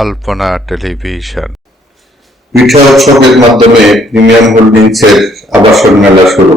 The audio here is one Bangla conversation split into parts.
আলপনা টেলিভিশন। পিঠা উৎসবের মাধ্যমে প্রিমিয়াম হোল্ডিংসের আবাসন মেলা শুরু।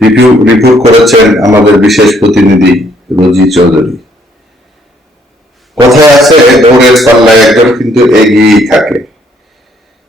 রিভিউ রিপোর্ট করেছেন আমাদের বিশেষ প্রতিনিধি রোজি চৌধুরী। কথায় আছে, দৌড়ের পাল্লায় একজন কিন্তু এগিয়েই থাকে।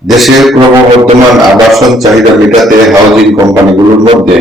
দেশের ক্রমবর্ধমান আবাসন চাহিদা মেটাতে হাউজিং কোম্পানিগুলোর মধ্যে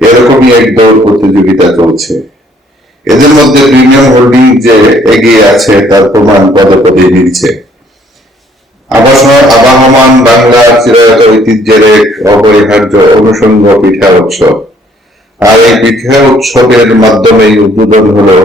এরকমই এক দৌড় প্রতিযোগিতা চলছে। এদের মধ্যে প্রিমিয়াম হোল্ডিং যে এগিয়ে আছে, তার প্রমাণ পদে পদে মিলছে আবাহমান বাংলার চিরায়ত ঐতিহ্যের এক অপরিহার্য অনুষঙ্গ পিঠা উৎসব। আর এই পিঠা উৎসবের মাধ্যমেই উদ্বোধন হলো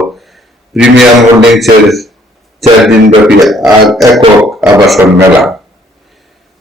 প্রিমিয়াম হোল্ডিংস এর চার দিন ব্যাপী একক আবাসন মেলা।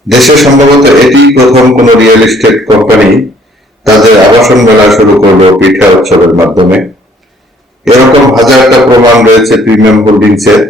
দেশে সম্ভবত এটি প্রথম কোন রিয়েল এস্টেট কোম্পানি তাদের আবাসন মেলা শুরু করল পিঠা উৎসবের মাধ্যমে। এরকম হাজারটা প্রমাণ রয়েছে প্রিমিয়াম হোল্ডিংস এর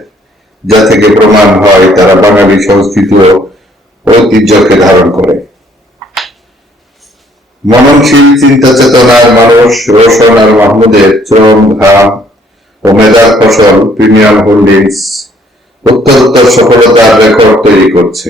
যা থেকে প্রমাণ হয় তারা বাঙালি সংস্কৃতি ও ঐতিহ্যকে ধারণ করে। মননশীল চিন্তা চেতনার মানুষ রোশন আর মাহমুদের শ্রম ঘাম ও মেধার ফসল প্রিমিয়াম হোল্ডিংস উত্তরোত্তর সফলতার রেকর্ড তৈরি করছে।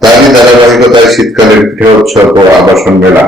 তারই ধারাবাহিকতায় শীতকালীন পিঠে উৎসব ও আবাসন মেলা।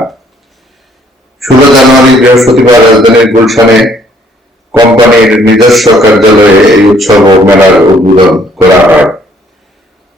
ষোলো জানুয়ারি বৃহস্পতিবার রাজধানীর গুলশানে কোম্পানির নিজস্ব কার্যালয়ে এই উৎসব ও মেলার উদ্বোধন করা হয়।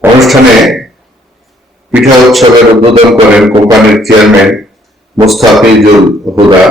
অনুষ্ঠানে পিঠা উৎসবের উদ্বোধন করেন কোম্পানির চেয়ারম্যান মুস্তাফিজুল হুদা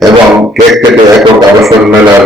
এবং কেক কেটে একক আবাসন মেলার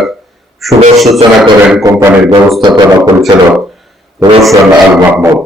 শুভ সূচনা করেন কোম্পানির ব্যবস্থাপনা পরিচালক রোশন আল মাহমুদ।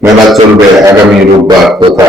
মেলা চলবে আগামী রোববার তথা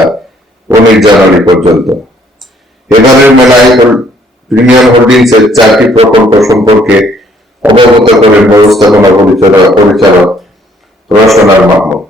উনিশ জানুয়ারি পর্যন্ত। এবারের মেলায় প্রিমিয়াম হোল্ডিংস এর চারটি প্রকল্প সম্পর্কে অবগত করেন ব্যবস্থাপনা পরিচালক রোশনার মাহমুদ।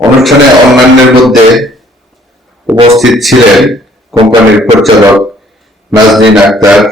অনুষ্ঠানে অন্যান্যের মধ্যে উপস্থিত ছিলেন কোম্পানির পরিচালক নাজনীন আক্তার,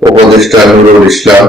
উপদেষ্টা নুরুল ইসলাম,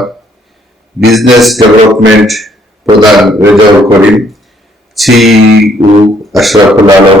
বিজনেস ডেভেলপমেন্ট প্রধান Rezaul Karim CU Ashraful Alam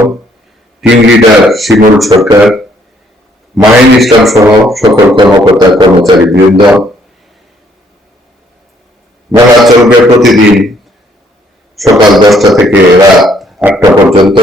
team leader Shimul Sarkar Mahin Islam সহ সকল কর্মকর্তা, কর্মচারী বৃন্দ, মেলা চলবে প্রতিদিন সকাল দশটা থেকে রাত আটটা পর্যন্ত।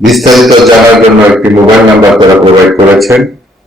বিস্তারিত জানার জন্য একটি মোবাইল নাম্বার তারা প্রোভাইড করেছেন।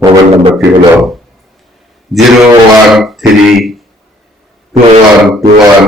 মোবাইল নাম্বারটি হলো zero one three two one two one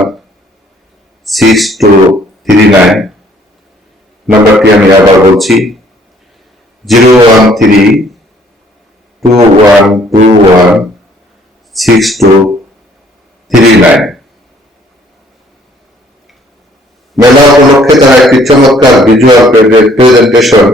six two three nine. নাম্বারটি আমি আবার বলছি। Zero one three two one two one six two three nine. মেলা উপলক্ষে তারা একটি চমৎকার ভিজুয়াল প্রেজেন্টেশন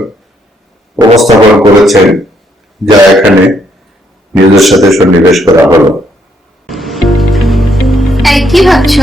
উপস্থাপন করেছেন, যা এখানে নিউজের সাথে সন্নিবেশ করা হলো। কি ভাবছ?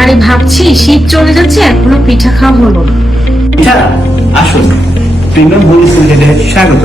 আরে ভাবছি, শীত চলে যাচ্ছে, এখনও পিঠা খাওয়া হলো এছাড়া আসুন। প্রিমিয়াম হোলি লিমিটেডে স্বাগত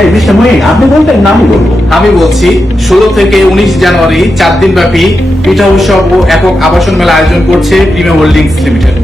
এই মিস্টার মহি আপনি বলতেন না আমি বলব। আমি বলছি ষোলো থেকে উনিশ জানুয়ারি চার দিন ব্যাপী পিঠা উৎসব ও একক আবাসন মেলা আয়োজন করছে প্রিমিয়াম হোল্ডিংস লিমিটেড।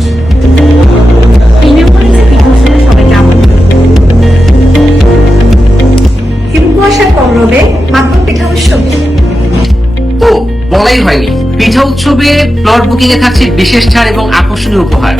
কুয়াশা কম রবে মাত্র পিঠা উৎসবে। ও বলাই হয়নি। পিঠা উৎসবে প্লট বুকিং এ থাকছে বিশেষ ছাড় এবং আকর্ষণীয় উপহার।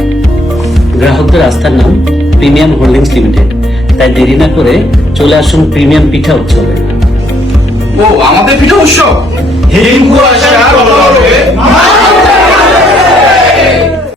গ্রাহকদের আস্থার নাম প্রিমিয়াম হোল্ডিংস লিমিটেড। তাই দেরি না করে চলে আসুন প্রিমিয়াম পিঠা উৎসবে। ও আমাদের পিঠা উৎসব? হিমকু রবে,